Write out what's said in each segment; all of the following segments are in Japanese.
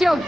就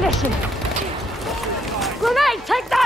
Finish him! Grenade, take that!